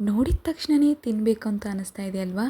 ನೋಡಿದ ತಕ್ಷಣವೇ ತಿನ್ನಬೇಕು ಅಂತ ಅನ್ನಿಸ್ತಾ ಇದೆ ಅಲ್ವಾ?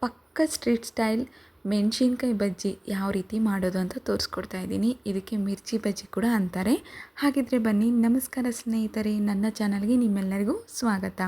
ಪಕ್ಕ ಸ್ಟ್ರೀಟ್ ಸ್ಟೈಲ್, ಮೆಣಸಿನ್ಕಾಯಿ ಬಜ್ಜಿ ಯಾವ ರೀತಿ ಮಾಡೋದು ಅಂತ ತೋರಿಸ್ಕೊಡ್ತಾ ಇದ್ದೀನಿ. ಇದಕ್ಕೆ ಮಿರ್ಚಿ ಬಜ್ಜಿ ಕೂಡ ಅಂತಾರೆ. ಹಾಗಿದ್ರೆ ಬನ್ನಿ, ನಮಸ್ಕಾರ ಸ್ನೇಹಿತರೆ, ನನ್ನ ಚಾನಲ್ಗೆ ನಿಮ್ಮೆಲ್ಲರಿಗೂ ಸ್ವಾಗತ.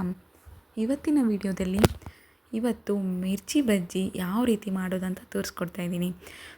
ಇವತ್ತಿನ ವಿಡಿಯೋದಲ್ಲಿ ಇವತ್ತು ಮಿರ್ಚಿ ಬಜ್ಜಿ ಯಾವ ರೀತಿ ಮಾಡೋದು ಅಂತ ತೋರಿಸ್ಕೊಡ್ತಾ ಇದ್ದೀನಿ.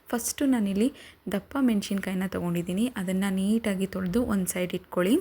ಫಸ್ಟು ನಾನಿಲ್ಲಿ ದಪ್ಪ ಮೆಣಸಿನ್ಕಾಯಿನ ತೊಗೊಂಡಿದ್ದೀನಿ. ಅದನ್ನು ನೀಟಾಗಿ ತೊಳೆದು ಒಂದು ಸೈಡ್ ಇಟ್ಕೊಳ್ಳಿ.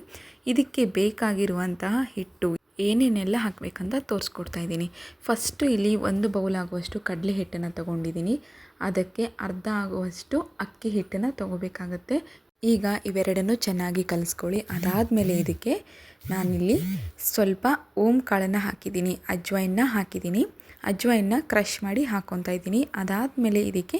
ಇದಕ್ಕೆ ಬೇಕಾಗಿರುವಂತಹ ಹಿಟ್ಟು. ಏನೇನೆಲ್ಲ ಹಾಕಬೇಕಂತ ತೋರಿಸ್ಕೊಡ್ತಾ ಇದ್ದೀನಿ. ಫಸ್ಟು ಇಲ್ಲಿ ಒಂದು ಬೌಲ್ ಆಗುವಷ್ಟು ಕಡಲೆ ಹಿಟ್ಟನ್ನು ತೊಗೊಂಡಿದ್ದೀನಿ. ಅದಕ್ಕೆ ಅರ್ಧ ಆಗುವಷ್ಟು ಅಕ್ಕಿ ಹಿಟ್ಟನ್ನು ತೊಗೋಬೇಕಾಗತ್ತೆ. ಈಗ ಇವೆರಡನ್ನು ಚೆನ್ನಾಗಿ ಕಲಿಸ್ಕೊಳ್ಳಿ. ಅದಾದಮೇಲೆ ಇದಕ್ಕೆ ನಾನಿಲ್ಲಿ ಸ್ವಲ್ಪ ಓಂ ಕಾಳನ್ನು ಹಾಕಿದ್ದೀನಿ. ಅಜ್ವಾಯನ್ನ ಹಾಕಿದ್ದೀನಿ. ಅಜ್ವಾಯನ್ನ ಕ್ರಷ್ ಮಾಡಿ ಹಾಕೊತಾ ಇದ್ದೀನಿ. ಅದಾದಮೇಲೆ ಇದಕ್ಕೆ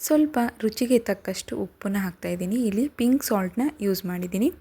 ಸ್ವಲ್ಪ ರುಚಿಗೆ ತಕ್ಕಷ್ಟು ಉಪ್ಪನ್ನು ಹಾಕ್ತಾಯಿದ್ದೀನಿ ಇಲ್ಲಿ ಪಿಂಕ್ ಸಾಲ್ಟ್ನ ಯೂಸ್ ಮಾಡಿದ್ದೀನಿ.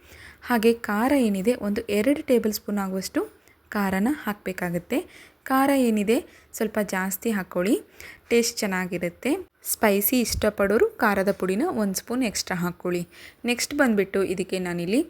ಹಾಗೆ ಖಾರ ಏನಿದೆ, ಒಂದು ಎರಡು ಟೇಬಲ್ ಸ್ಪೂನ್ ಆಗುವಷ್ಟು ಖಾರನ ಹಾಕಬೇಕಾಗತ್ತೆ. ಖಾರ ಏನಿದೆ? ಸ್ವಲ್ಪ ಜಾಸ್ತಿ ಹಾಕ್ಕೊಳ್ಳಿ ಟೇಸ್ಟ್ ಚೆನ್ನಾಗಿರುತ್ತೆ. ಸ್ಪೈಸಿ ಇಷ್ಟಪಡೋರು ಖಾರದ ಪುಡಿನ ಒಂದು ಸ್ಪೂನ್ ಎಕ್ಸ್ಟ್ರಾ ಹಾಕ್ಕೊಳ್ಳಿ ನೆಕ್ಸ್ಟ್ ಬಂದುಬಿಟ್ಟು ಇದಕ್ಕೆ ನಾನಿಲ್ಲಿ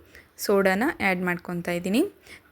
ಸೋಡಾನ ಆ್ಯಡ್ ಮಾಡ್ಕೊತಾ ಇದ್ದೀನಿ.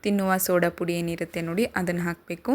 ತಿನ್ನುವ ಸೋಡಾ ಪುಡಿ ಏನಿರುತ್ತೆ ನೋಡಿ ಅದನ್ನು ಹಾಕಬೇಕು.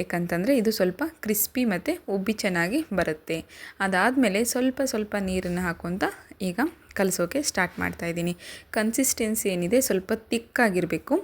ಯಾಕಂತಂದರೆ ಇದು ಸ್ವಲ್ಪ ಕ್ರಿಸ್ಪಿ ಮತ್ತು ಉಬ್ಬಿ ಚೆನ್ನಾಗಿ ಬರುತ್ತೆ. ಅದಾದಮೇಲೆ ಸ್ವಲ್ಪ ಸ್ವಲ್ಪ ನೀರನ್ನು ಹಾಕೊತ ಈಗ ಕಲಸೋಕೆ ಸ್ಟಾರ್ಟ್ ಮಾಡ್ತಾಯಿದ್ದೀನಿ ಕನ್ಸಿಸ್ಟೆನ್ಸಿ ಏನಿದೆ ಸ್ವಲ್ಪ ತಿಕ್ಕಾಗಿರಬೇಕು.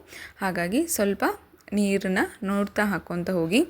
ಹಾಗಾಗಿ ಸ್ವಲ್ಪ ನೀರನ್ನ ನೋಡ್ತಾ ಹಾಕ್ಕೊತ ಹೋಗಿ.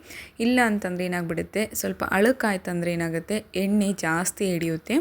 ಇಲ್ಲ ಅಂತಂದರೆ ಏನಾಗ್ಬಿಡುತ್ತೆ? ಸ್ವಲ್ಪ ಅಳುಕಾಯ್ತಂದ್ರೆ ಏನಾಗುತ್ತೆ? ಎಣ್ಣೆ ಜಾಸ್ತಿ ಹಿಡಿಯುತ್ತೆ.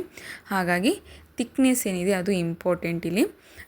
ಹಾಗಾಗಿ ತಿಕ್ನೆಸ್ ಏನಿದೆ ಅದು ಇಂಪಾರ್ಟೆಂಟ್ ಇಲ್ಲಿ.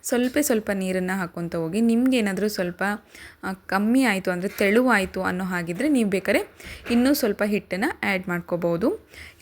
ಸ್ವಲ್ಪ ಸ್ವಲ್ಪ ನೀರನ್ನು ಹಾಕ್ಕೊತ ಹೋಗಿ. ನಿಮ್ಗೆ ಏನಾದರೂ ಸ್ವಲ್ಪ ಕಮ್ಮಿ ಆಯಿತು ಅಂದರೆ ತೆಳುವಾಯಿತು ಅನ್ನೋ ಹಾಗಿದ್ರೆ ನೀವು ಬೇಕಾದ್ರೆ ಇನ್ನೂ ಸ್ವಲ್ಪ ಹಿಟ್ಟನ್ನು ಆ್ಯಡ್ ಮಾಡ್ಕೋಬೋದು.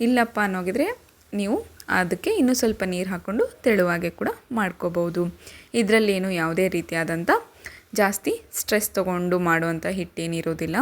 ಇಲ್ಲಪ್ಪ ಅನ್ನೋಗಿದ್ರೆ ನೀವು ಅದಕ್ಕೆ ಇನ್ನೂ ಸ್ವಲ್ಪ ನೀರು ಹಾಕ್ಕೊಂಡು ತೆಳುವಾಗೆ ಕೂಡ ಮಾಡ್ಕೋಬೋದು. ಇದರಲ್ಲೇನು ಯಾವುದೇ ರೀತಿಯಾದಂಥ ಜಾಸ್ತಿ ಸ್ಟ್ರೆಸ್ ತೊಗೊಂಡು ಮಾಡುವಂಥ ಹಿಟ್ಟೇನಿರೋದಿಲ್ಲ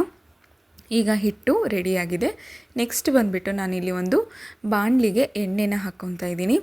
ಈಗ ಹಿಟ್ಟು ರೆಡಿಯಾಗಿದೆ. ನೆಕ್ಸ್ಟ್ ಬಂದುಬಿಟ್ಟು ನಾನಿಲ್ಲಿ ಒಂದು ಬಾಣಲಿಗೆ ಎಣ್ಣೆನ ಹಾಕ್ಕೊತಾ ಇದ್ದೀನಿ.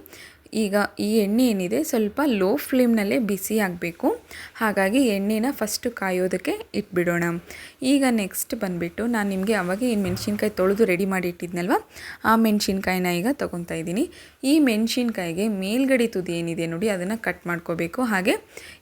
ಈಗ ಈ ಎಣ್ಣೆ ಏನಿದೆ ಸ್ವಲ್ಪ ಲೋ ಫ್ಲೇಮ್ನಲ್ಲೇ ಬಿಸಿ ಆಗಬೇಕು. ಹಾಗಾಗಿ ಎಣ್ಣೆನ ಫಸ್ಟು ಕಾಯೋದಕ್ಕೆ ಇಟ್ಬಿಡೋಣ. ಈಗ ನೆಕ್ಸ್ಟ್ ಬಂದುಬಿಟ್ಟು ನಾನು ನಿಮಗೆ ಅವಾಗ ಏನು ಮೆಣಸಿನ್ಕಾಯಿ ತೊಳೆದು ರೆಡಿ ಮಾಡಿ ಇಟ್ಟಿದ್ನಲ್ವ ಆ ಮೆಣಸಿನ್ಕಾಯಿನ ಈಗ ತೊಗೊತಾ ಇದ್ದೀನಿ. ಈ ಮೆಣಸಿನ್ಕಾಯಿಗೆ ಮೇಲ್ಗಡೆ ತುದಿ ಏನಿದೆ ನೋಡಿ ಅದನ್ನು ಕಟ್ ಮಾಡ್ಕೋಬೇಕು. ಹಾಗೆ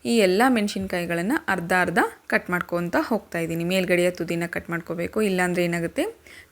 ಈ ಎಲ್ಲ ಮೆಣಸಿನ್ಕಾಯಿಗಳನ್ನು ಅರ್ಧ ಅರ್ಧ ಕಟ್ ಮಾಡ್ಕೊತ ಹೋಗ್ತಾ ಇದ್ದೀನಿ. ಮೇಲ್ಗಡೆಯ ತುದಿನ ಕಟ್ ಮಾಡ್ಕೋಬೇಕು. ಇಲ್ಲಾಂದರೆ ಏನಾಗುತ್ತೆ?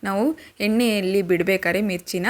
ನಾವು ಎಣ್ಣೆಯಲ್ಲಿ ಬಿಡಬೇಕಾದ್ರೆ ಮಿರ್ಚಿನ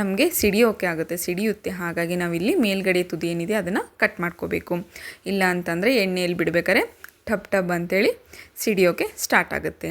ನಮಗೆ ಸಿಡಿಯೋಕೆ ಆಗುತ್ತೆ, ಸಿಡಿಯುತ್ತೆ. ಹಾಗಾಗಿ ನಾವಿಲ್ಲಿ ಮೇಲ್ಗಡೆ ತುದಿ ಏನಿದೆ ಅದನ್ನು ಕಟ್ ಮಾಡ್ಕೋಬೇಕು. ಇಲ್ಲ ಅಂತಂದರೆ ಎಣ್ಣೆಯಲ್ಲಿ ಬಿಡಬೇಕಾದ್ರೆ ಟಪ್ ಟಬ್ ಅಂತೇಳಿ ಸಿಡಿಯೋಕೆ ಸ್ಟಾರ್ಟ್ ಆಗುತ್ತೆ.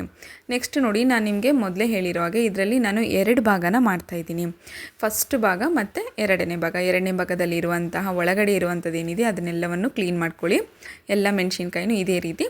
ನೆಕ್ಸ್ಟ್ ನೋಡಿ ನಾನು ನಿಮಗೆ ಮೊದಲೇ ಹೇಳಿರೋ ಹಾಗೆ ಇದರಲ್ಲಿ ನಾನು ಎರಡು ಭಾಗನ ಮಾಡ್ತಾಯಿದ್ದೀನಿ ಫಸ್ಟ್ ಭಾಗ ಮತ್ತು ಎರಡನೇ ಭಾಗ. ಎರಡನೇ ಭಾಗದಲ್ಲಿ ಇರುವಂತಹ ಒಳಗಡೆ ಇರುವಂಥದ್ದು ಏನಿದೆ ಅದನ್ನೆಲ್ಲವನ್ನು ಕ್ಲೀನ್ ಮಾಡ್ಕೊಳ್ಳಿ. ಎಲ್ಲ ಮೆಣಸಿನ್ಕಾಯಿನೂ ಇದೇ ರೀತಿ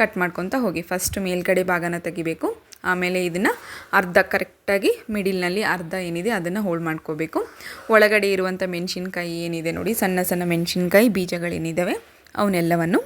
ಕಟ್ ಮಾಡ್ಕೊತ ಹೋಗಿ. ಫಸ್ಟ್ ಮೇಲ್ಗಡೆ ಭಾಗನ ತೆಗಿಬೇಕು. ಆಮೇಲೆ ಇದನ್ನು ಅರ್ಧ ಕರೆಕ್ಟಾಗಿ ಮಿಡಿಲ್ನಲ್ಲಿ ಅರ್ಧ ಏನಿದೆ ಅದನ್ನು ಹೋಲ್ಡ್ ಮಾಡ್ಕೋಬೇಕು. ಒಳಗಡೆ ಇರುವಂಥ ಮೆಣಸಿನ್ಕಾಯಿ ಏನಿದೆ ನೋಡಿ, ಸಣ್ಣ ಸಣ್ಣ ಮೆಣಸಿನ್ಕಾಯಿ ಬೀಜಗಳೇನಿದ್ದಾವೆ ಅವನ್ನೆಲ್ಲವನ್ನು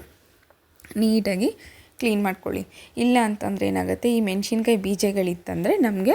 ನೀಟಾಗಿ ಕ್ಲೀನ್ ಮಾಡ್ಕೊಳ್ಳಿ. ಇಲ್ಲ ಅಂತಂದರೆ ಏನಾಗುತ್ತೆ, ಈ ಮೆಣಸಿನ್ಕಾಯಿ ಬೀಜಗಳಿತ್ತಂದರೆ ನಮಗೆ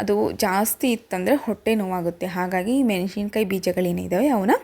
ಅದು ಜಾಸ್ತಿ ಇತ್ತಂದರೆ ಹೊಟ್ಟೆ ನೋವಾಗುತ್ತೆ. ಹಾಗಾಗಿ ಈ ಮೆಣಸಿನ್ಕಾಯಿ ಬೀಜಗಳೇನಿದ್ದಾವೆ ಅವನ್ನ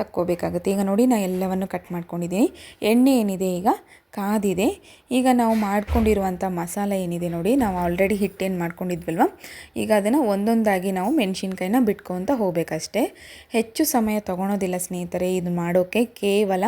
ತಕ್ಕೋಬೇಕಾಗುತ್ತೆ. ಈಗ ನೋಡಿ ನಾನು ಎಲ್ಲವನ್ನು ಕಟ್ ಮಾಡ್ಕೊಂಡಿದ್ದೀನಿ. ಎಣ್ಣೆ ಏನಿದೆ ಈಗ ಕಾದಿದೆ. ಈಗ ನಾವು ಮಾಡ್ಕೊಂಡಿರುವಂಥ ಮಸಾಲ ಏನಿದೆ ನೋಡಿ, ನಾವು ಆಲ್ರೆಡಿ ಹಿಟ್ಟೇನು ಮಾಡ್ಕೊಂಡಿದ್ವಲ್ವ? ಈಗ ಅದನ್ನು ಒಂದೊಂದಾಗಿ ನಾವು ಮೆಣಸಿನ್ಕಾಯಿನ ಬಿಟ್ಕೊತ ಹೋಗಬೇಕಷ್ಟೆ. ಹೆಚ್ಚು ಸಮಯ ತೊಗೊಳೋದಿಲ್ಲ ಸ್ನೇಹಿತರೆ, ಇದು ಮಾಡೋಕ್ಕೆ ಕೇವಲ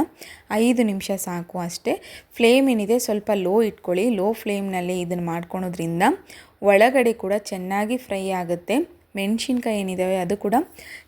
ಐದು ನಿಮಿಷ ಸಾಕು ಅಷ್ಟೇ. ಫ್ಲೇಮ್ ಏನಿದೆ ಸ್ವಲ್ಪ ಲೋ ಇಟ್ಕೊಳ್ಳಿ. ಲೋ ಫ್ಲೇಮ್ನಲ್ಲಿ ಇದನ್ನು ಮಾಡ್ಕೊಳೋದ್ರಿಂದ ಒಳಗಡೆ ಕೂಡ ಚೆನ್ನಾಗಿ ಫ್ರೈ ಆಗುತ್ತೆ. ಮೆಣಸಿನ್ಕಾಯಿ ಏನಿದ್ದಾವೆ ಅದು ಕೂಡ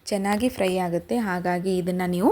ಚೆನ್ನಾಗಿ ಫ್ರೈ ಆಗುತ್ತೆ. ಹಾಗಾಗಿ ಇದನ್ನು ನೀವು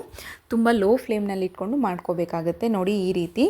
ತುಂಬ ಲೋ ಫ್ಲೇಮ್ನಲ್ಲಿ ಇಟ್ಕೊಂಡು ಮಾಡ್ಕೋಬೇಕಾಗತ್ತೆ. ನೋಡಿ ಈ ರೀತಿ.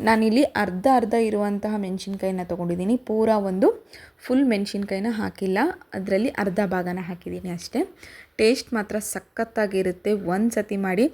ನಾನಿಲ್ಲಿ ಅರ್ಧ ಅರ್ಧ ಇರುವಂತಹ ಮೆಣಸಿನ್ಕಾಯಿನ ತೊಗೊಂಡಿದ್ದೀನಿ. ಪೂರ ಒಂದು ಫುಲ್ ಮೆಣಸಿನ್ಕಾಯಿನ ಹಾಕಿಲ್ಲ. ಅದರಲ್ಲಿ ಅರ್ಧ ಭಾಗನ ಹಾಕಿದ್ದೀನಿ ಅಷ್ಟೇ. ಟೇಸ್ಟ್ ಮಾತ್ರ ಸಖತ್ತಾಗಿರುತ್ತೆ. ಒಂದು ಸತಿ ಮಾಡಿ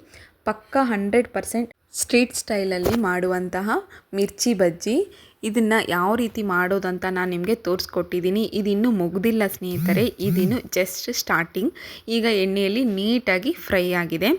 ಪಕ್ಕ ಹಂಡ್ರೆಡ್ ಪರ್ಸೆಂಟ್ ಸ್ಟ್ರೀಟ್ ಸ್ಟೈಲಲ್ಲಿ ಮಾಡುವಂತಹ ಮಿರ್ಚಿ ಬಜ್ಜಿ. ಇದನ್ನು ಯಾವ ರೀತಿ ಮಾಡೋದಂತ ನಾನು ನಿಮಗೆ ತೋರಿಸ್ಕೊಟ್ಟಿದ್ದೀನಿ ಇದಿನ್ನೂ ಮುಗ್ದಿಲ್ಲ ಸ್ನೇಹಿತರೆ, ಇದಿನ್ನು ಜಸ್ಟ್ ಸ್ಟಾರ್ಟಿಂಗ್ ಈಗ ಎಣ್ಣೆಯಲ್ಲಿ ನೀಟಾಗಿ ಫ್ರೈ ಆಗಿದೆ.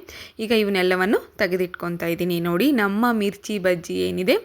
ಈಗ ಇವನ್ನೆಲ್ಲವನ್ನು ತೆಗೆದಿಟ್ಕೊತಾ ಇದ್ದೀನಿ ನೋಡಿ. ನಮ್ಮ ಮಿರ್ಚಿ ಬಜ್ಜಿ ಏನಿದೆ?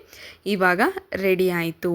ಇವಾಗ ರೆಡಿ ಆಯಿತು.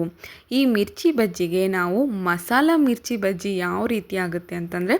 ಈ ಮಿರ್ಚಿ ಬಜ್ಜಿಗೆ ನಾವು ಮಸಾಲ ಮಿರ್ಚಿ ಬಜ್ಜಿ ಯಾವ ರೀತಿ ಆಗುತ್ತೆ ಅಂತಂದರೆ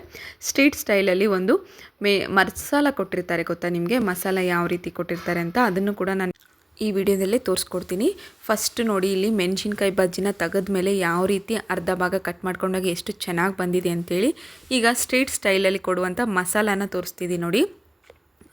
ಸ್ಟ್ರೀಟ್ ಸ್ಟೈಲಲ್ಲಿ ಒಂದು ಮೇ ಮಸಾಲ ಕೊಟ್ಟಿರ್ತಾರೆ ಗೊತ್ತಾ ನಿಮಗೆ? ಮಸಾಲ ಯಾವ ರೀತಿ ಕೊಟ್ಟಿರ್ತಾರೆ ಅಂತ ಅದನ್ನು ಕೂಡ ನಾನು ಈ ವಿಡಿಯೋದಲ್ಲೇ ತೋರಿಸ್ಕೊಡ್ತೀನಿ. ಫಸ್ಟ್ ನೋಡಿ ಇಲ್ಲಿ ಮೆಣಸಿನ್ಕಾಯಿ ಬಜ್ಜಿನ ತೆಗೆದ ಮೇಲೆ ಯಾವ ರೀತಿ ಅರ್ಧ ಭಾಗ ಕಟ್ ಮಾಡ್ಕೊಂಡಾಗ ಎಷ್ಟು ಚೆನ್ನಾಗಿ ಬಂದಿದೆ ಅಂತೇಳಿ. ಈಗ ಸ್ಟ್ರೀಟ್ ಸ್ಟೈಲಲ್ಲಿ ಕೊಡುವಂಥ ಮಸಾಲಾನ ತೋರಿಸ್ತಿದ್ದೀನಿ ನೋಡಿ.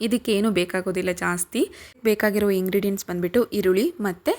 ಇದಕ್ಕೇನು ಬೇಕಾಗೋದಿಲ್ಲ ಜಾಸ್ತಿ. ಬೇಕಾಗಿರೋ ಇಂಗ್ರೀಡಿಯೆಂಟ್ಸ್ ಬಂದುಬಿಟ್ಟು ಈರುಳ್ಳಿ ಮತ್ತು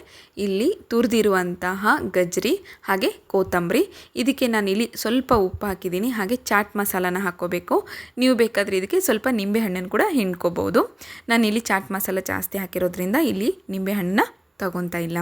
ಇಲ್ಲಿ ತುರಿದಿರುವಂತಹ ಗಜ್ಜರಿ ಹಾಗೆ ಕೊತ್ತಂಬರಿ. ಇದಕ್ಕೆ ನಾನು ಇಲ್ಲಿ ಸ್ವಲ್ಪ ಉಪ್ಪು ಹಾಕಿದ್ದೀನಿ. ಹಾಗೆ ಚಾಟ್ ಮಸಾಲಾನ ಹಾಕ್ಕೋಬೇಕು. ನೀವು ಬೇಕಾದರೆ ಇದಕ್ಕೆ ಸ್ವಲ್ಪ ನಿಂಬೆಹಣ್ಣನ್ನು ಕೂಡ ಹಿಂಡ್ಕೋಬೋದು. ನಾನು ಇಲ್ಲಿ ಚಾಟ್ ಮಸಾಲ ಜಾಸ್ತಿ ಹಾಕಿರೋದ್ರಿಂದ ಇಲ್ಲಿ ನಿಂಬೆಹಣ್ಣನ್ನ ತಗೊತಾ ಇಲ್ಲ.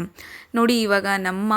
ನೋಡಿ, ಇವಾಗ ನಮ್ಮ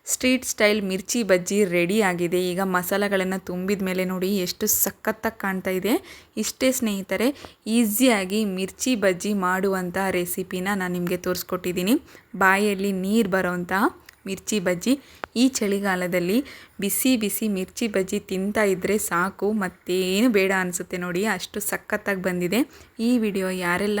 street style mirchi bajji ready ಆಗಿದೆ. ಈಗ ಮಸಾಲೆಗಳನ್ನು ತುಂಬಿದ ಮೇಲೆ ನೋಡಿ, ಎಷ್ಟು ಸಖತ್ತಾಗಿ ಕಾಣ್ತಾ ಇದೆ. ಇಷ್ಟೇ ಸ್ನೇಹಿತರೆ, ಈಸಿಯಾಗಿ ಮಿರ್ಚಿ ಬಜ್ಜಿ ಮಾಡುವಂಥ ರೆಸಿಪಿನ ನಾನು ನಿಮಗೆ ತೋರಿಸ್ಕೊಟ್ಟಿದ್ದೀನಿ. ಬಾಯಲ್ಲಿ ನೀರು ಬರೋವಂತಹ ಮಿರ್ಚಿ ಬಜ್ಜಿ. ಈ ಚಳಿಗಾಲದಲ್ಲಿ ಬಿಸಿ ಬಿಸಿ ಮಿರ್ಚಿ ಬಜ್ಜಿ ತಿಂತಾ ಇದ್ದರೆ ಸಾಕು. ಮತ್ತೇನು ಬೇಡ ಅನಿಸುತ್ತೆ ನೋಡಿ, ಅಷ್ಟು ಸಖತ್ತಾಗಿ ಬಂದಿದೆ. ಈ ವಿಡಿಯೋ ಯಾರೆಲ್ಲ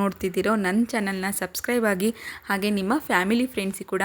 ನೋಡ್ತಿದ್ದೀರೋ ನನ್ನ ಚಾನಲ್ನ ಸಬ್ಸ್ಕ್ರೈಬ್ ಆಗಿ, ಹಾಗೆ ನಿಮ್ಮ ಫ್ಯಾಮಿಲಿ ಫ್ರೆಂಡ್ಸಿಗೆ ಕೂಡ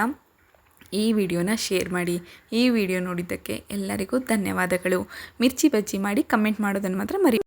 ಈ ವಿಡಿಯೋನ ಶೇರ್ ಮಾಡಿ. ಈ ವಿಡಿಯೋ ನೋಡಿದ್ದಕ್ಕೆ ಎಲ್ಲರಿಗೂ ಧನ್ಯವಾದಗಳು. ಮಿರ್ಚಿ ಬಜ್ಜಿ ಮಾಡಿ ಕಮೆಂಟ್ ಮಾಡೋದನ್ನು ಮಾತ್ರ ಮರಿ